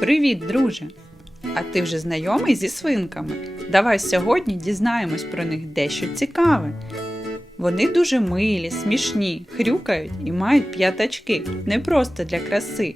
Привіт, друже! А ти вже знайомий зі свинками? Давай сьогодні дізнаємось про них дещо цікаве. Вони дуже милі, смішні, хрюкають і мають п'ятачки, не просто для краси.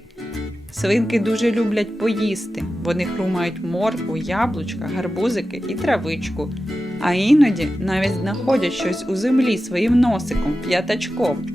Свинки дуже люблять поїсти. Вони хрумають моркву, яблучка, гарбузики і травичку. А іноді навіть знаходять щось у землі своїм носиком, п'ятачком.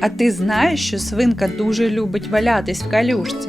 А ти знаєш, що свинка дуже любить валятись в калюшці?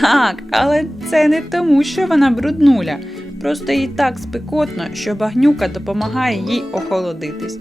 Так, але це не тому, що вона бруднуля. Просто їй так спекотно, що багнюка допомагає їй охолодитись.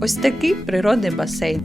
Ось такий природний басейн.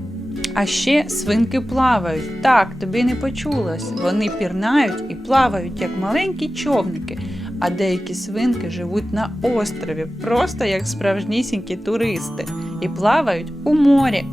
А ще свинки плавають. Так, тобі не почулось. Вони пірнають і плавають, як маленькі човники, а деякі свинки живуть на острові, просто як справжнісінькі туристи, і плавають у морі.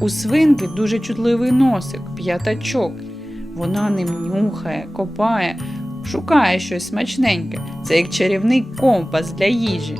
У свинки дуже чутливий носик, п'ятачок. Вона ним нюхає, копає, шукає щось смачненьке. Це як чарівний компас для їжі.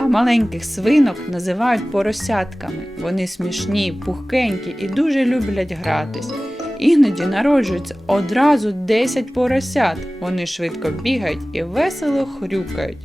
А маленьких свинок називають поросятками. Вони смішні, пухкенькі і дуже люблять гратись. Іноді народжуються одразу 10 поросят. Вони швидко бігають і весело хрюкають.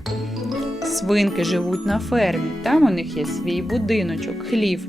Свинки живуть на фермі, там у них є свій будиночок, хлів.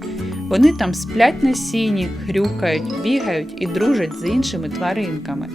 Вони там сплять на сіні, хрюкають, бігають і дружать з іншими тваринками.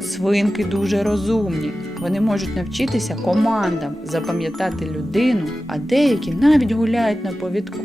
Свинки дуже розумні. Вони можуть навчитися командам, запам'ятати людину, а деякі навіть гуляють на повідку.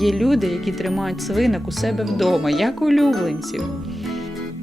Є люди, які тримають свинок у себе вдома, як улюбленців.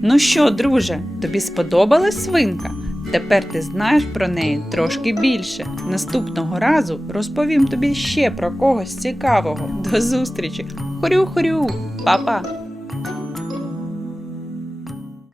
Ну що, друже, тобі сподобалась свинка? Тепер ти знаєш про неї трошки більше. Наступного разу розповім тобі ще про когось цікавого. До зустрічі! Хрю-хрю! Па-па!